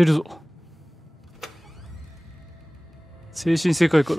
出るぞ。精神世界から。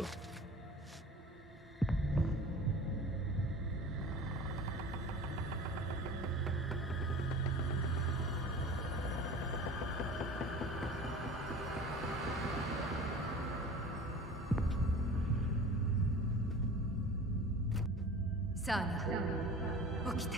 さあな起きて。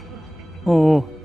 おお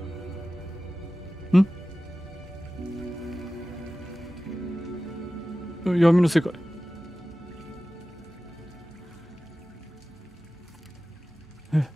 闇の世界。え？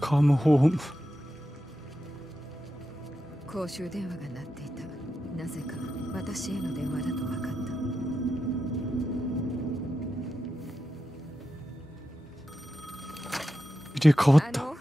カムホーム。公衆電話が鳴っていた。なぜか私への電話だと分かった。入れ替わった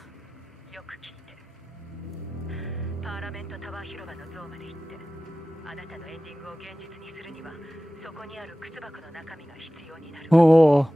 おお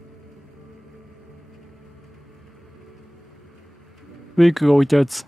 ウェイクが置いたやつ。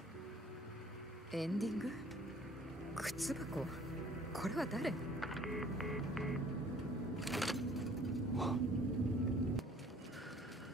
エンディング？靴箱？これは誰？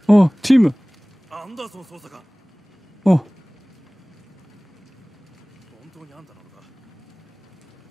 おティム。アンダーソン捜査官。お本当にあんたなのか？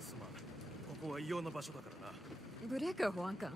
すまん。ここは異様な場所だからな。ブレーカー保安官？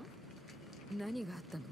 何があったの？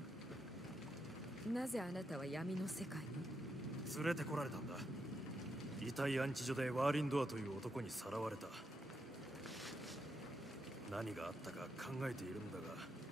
なぜあなたは闇の世界に？連れてこられたんだ。遺体安置所でワーリンドアという男にさらわれた。何があったか考えているんだが。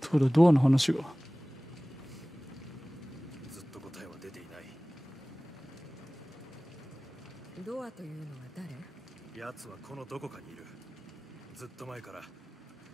そうだドアの話がずっと答えは出ていない。ドアというのは誰？奴はこのどこかにいる。ずっと前から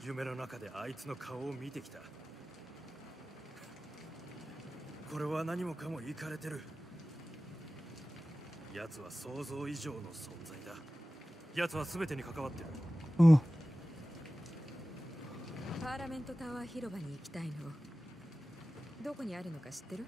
夢の中であいつの顔を見てきたこれは何もかもいかれてる。奴は想像以上の存在だ。奴は全てに関わってる。うん。パーラメントタワー広場に行きたいの。どこにあるのか知ってる？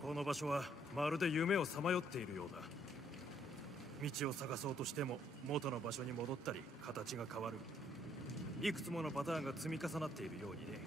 この場所はまるで夢をさまよっているようだ。道を探そうとしても元の場所に戻ったり形が変わる。いくつものパターンが積み重なっているようにね。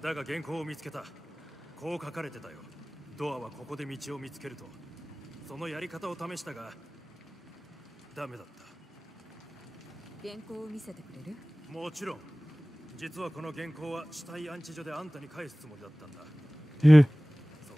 だが原稿を見つけたこう書かれてたよ。ドアはここで道を見つけると。そのやり方を試したがダメだった。原稿を見せてくれる？もちろん。実はこの原稿は死体安置所であんたに返すつもりだったんだ。え。そう。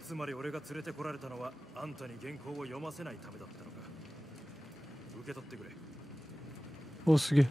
だつまり俺が連れてこられたのはあんたに原稿を読ませないためだったのか。受け取ってくれ。おすげえ。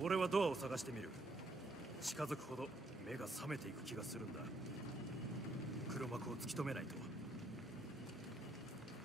俺はドアを探してみる。近づくほど目が覚めていく気がするんだ。黒幕を突き止めないと。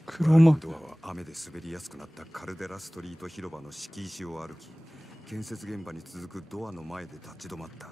黒幕。ドアは雨で滑りやすくなったカルデラストリート広場の敷石を歩き建設現場に続くドアの前で立ち止まった。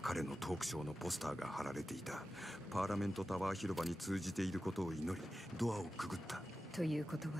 彼のトークショーのポスターが貼られていた。パーラメントタワー広場に通じていることを祈りドアをくぐった。ということは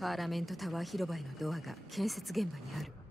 パーラメントタワー広場へのドアが建設現場にあるドアワーリンドアに関する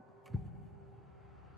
原稿は初めてね二つの部屋を隔てる扉は両方の部屋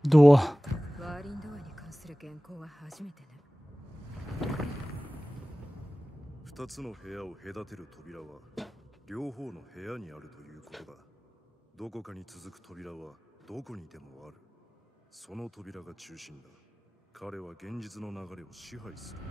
にあるということだ。どこかに続く扉はどこにでもある。その扉が中心だ。彼は現実の流れを支配する。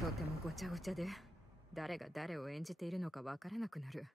とてもごちゃごちゃで誰が誰を演じているのかわからなくなる。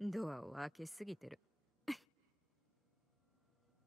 ドアを開けすぎてる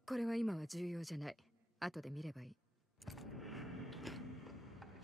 これは今は重要じゃない。後で見ればいい。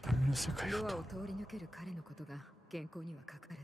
闇の世界をドアを通り抜ける彼のことが原稿には書かれて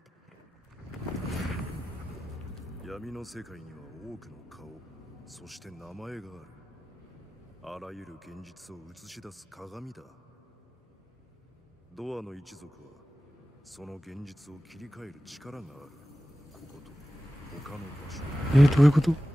いる。闇の世界には多くの顔そして名前がある。あらゆる現実を映し出す鏡だ。ドアの一族はその現実を切り替える力がある。ここと他の場所。えー、どういうこと？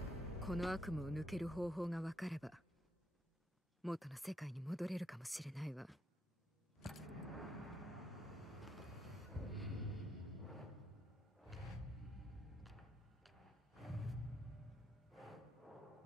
この悪夢を抜ける方法が分かれば元の世界に戻れるかもしれないわ。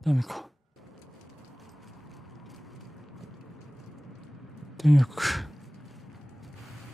ダメか電力。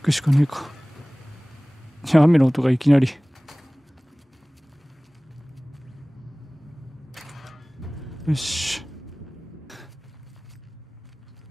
くしかねえか。いや雨の音がいきなり。よし。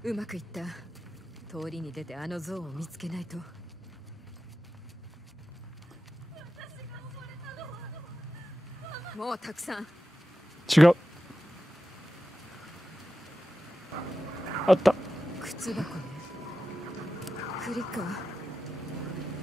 うまくいった。通りに出てあの像を見つけないと。もうたくさん。違う。あった。靴箱ね。クリッカー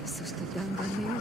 そして弾丸のよ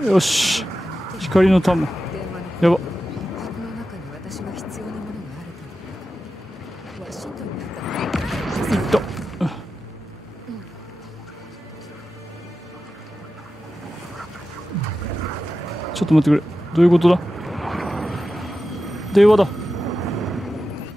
うなよし。光の玉。やばと待ってくれ。どういうことだ？電話だ。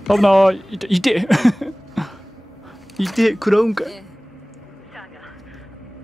危ない。い。てい。てい。てクラウンかい。えサー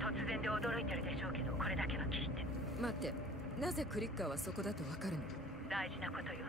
ガ突然で驚いてるでしょうけどこれだけは聞いて。え待って。なぜクリッカーはそこだとわかるの？大事なことよ。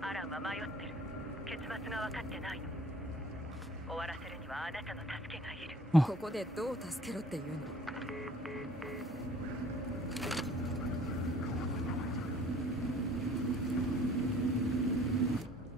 アランは迷ってる。結末が分かってないの。終わらせるにはあなたの助けがいる。あここでどう助けろっていうの？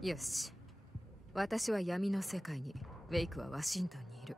よし私は闇の世界にウェイクはワシントンにいる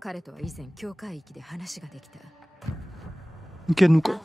彼とは以前境界域で話ができたいけんの Alan, か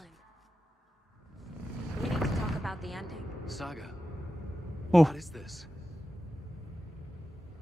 what is this?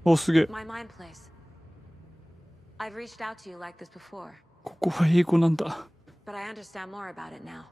おすげえ My mind place. I've reached out to you like this before, ここは英語なんだ but I understand more about it now.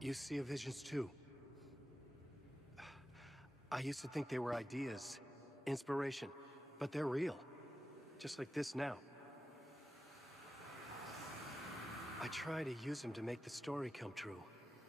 You see a visions too. I used to think they were ideas, inspiration, but they're real. Just like this now. I try to use them to make the story come true.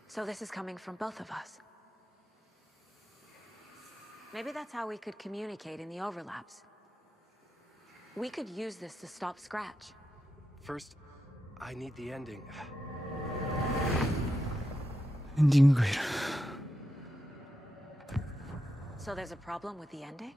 So this is coming from both of us. Maybe that's how we could communicate in the overlaps. We could use this to stop Scratch. First, I need the ending. Ending greater. So there's a problem with the ending?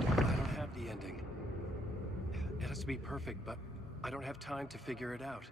I don't have the ending. It has to be perfect, but I don't have time to figure it out.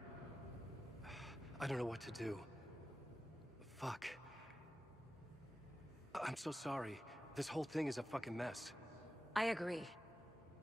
I don't know what to do. Fuck. I'm so sorry. This whole thing is a fucking mess. I agree.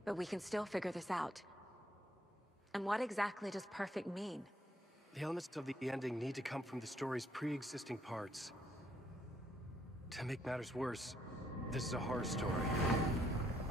But we can still figure this out. And what exactly does perfect mean? The elements of the ending need to come from the story's pre-existing parts. To make matters worse, this is a horror story.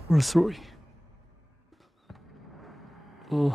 これスローリーお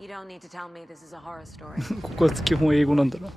You don't need to tell me this is a horror story. ここは基本英語なんだな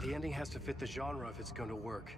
The ending has to fit the genre if it's going to work.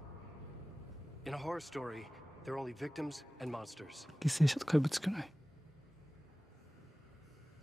In a horror story, there are only victims and monsters. 犠牲者と怪物しかない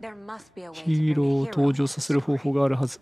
there must be a way ヒーローを登場さ the せる方 story. 法があるはず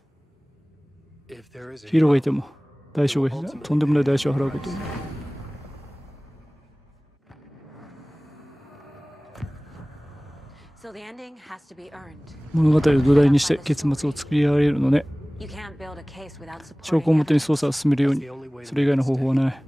ヒーローがい hero, ても代償がとんでもない代償を払うことになる物語を土台にして結末を作り上げるのね。証拠をもとに捜査を進めるように。それ以外の方法はない。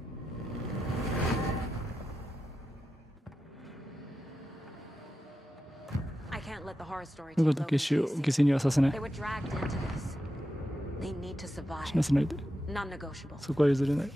無事決死を犠牲にはさせない。死なせないで。そこは譲れない。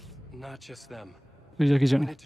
それだけじゃない。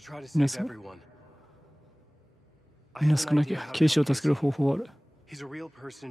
みんな少なきゃ、ケイシを助ける方法はある。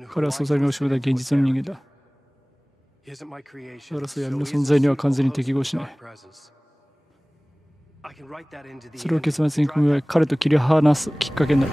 彼は素材に押し込めた現実の人間だ。だからそれは闇の存在には完全に適合しない。それを結末に込め彼と切り離すきっかけになる。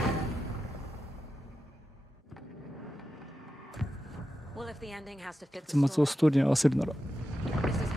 結末をストーリーに合わせるなら、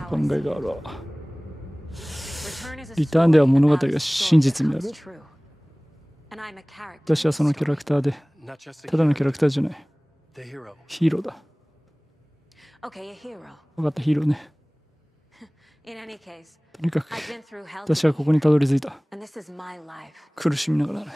考えがあるわ。リターンでは物語が真実になる。私はそのキャラクターで、ただのキャラクターじゃない。ヒーローだ。分かった、ヒーローね。とにかく、私はここにたどり着いた。苦しみながらね。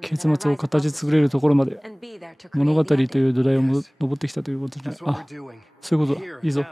結末を形作れるところまで物語という土台を登ってきたということじゃないあそういうことだいいぞ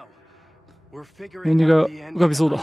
年齢が浮かびそうだ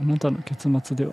あなたの結末では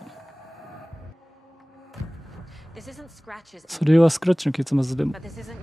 それはスクラッチの結末でも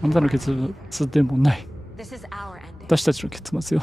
あなたの結末でもない私たちの結末よ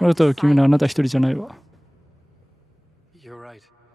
あなたは君のあなた一人じゃないわ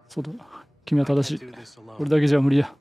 そうだ君は正しい俺だけじゃ無理や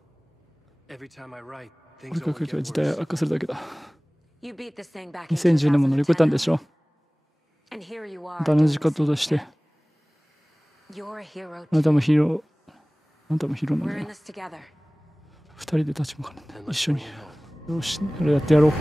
俺が書けば事態は悪化するだけだ2010年も乗り越えたんでしょダメジカットしてあなたもヒーロー。あなたもヒーロー。二人で立ち向かうん。一緒に。よし、やってやろう。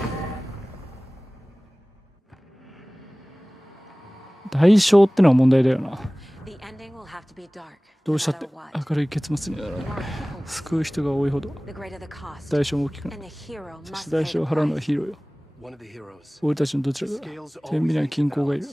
代償ってのは問題だよな。どうしたって明るい結末になら。救う人が多いほど、代償も大きくなる。そして代償を払うのはヒーローよ。俺たちのどちらか、天秤には均衡がいる。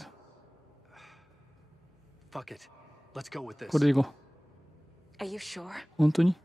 これでいこう。本当に？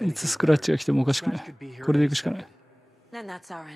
いつスクラッチが来てもおかしくない。これでいくしかない。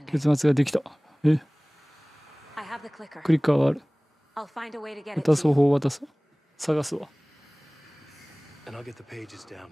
結末ができた。え？クリッカーはある。渡す方法を渡す。探すわ。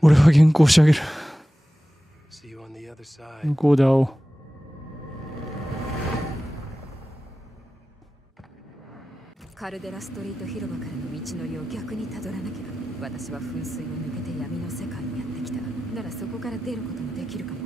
俺は原稿仕上げる。向こで会おう。カルデラストリート広場からの道のりを逆にたどらなきゃ私は噴水を抜けて闇の世界にやってきたならそこから出ることもできるかも。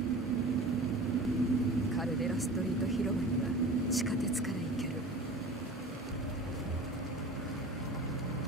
カルデラストリート広場には地下鉄から行ける。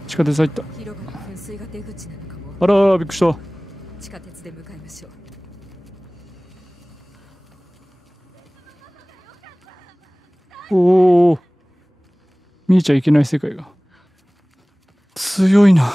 地下鉄入った広場の噴水が出口なのかも。あらあらびっくりした。地下鉄で向かいましょう。おお見えちゃいけない世界が。強いな。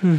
ふう。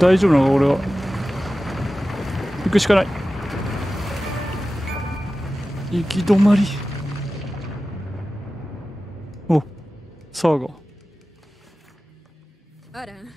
大丈夫なの俺は。行くしかない。行き止まり。おサーガ。アラン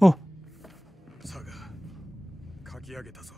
おサガ書き上げたぞ。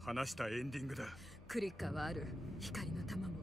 話したエンディングだ。クリッカーはある。光の玉も。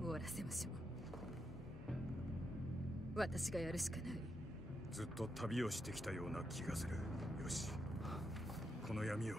終わらせましょう。私がやるしかない。ずっと旅をしてきたような気がする。よし。この闇を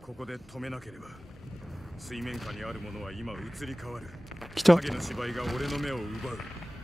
ここで止めなければ。水面下にあるものは今移り変わる。来た。影の芝居が俺の目を奪う。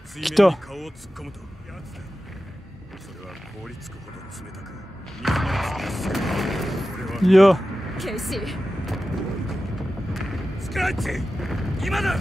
水面に顔を突っ込むとやつだそれは凍りつくほど冷たくいや。ケイシー。スクラッチ！今だ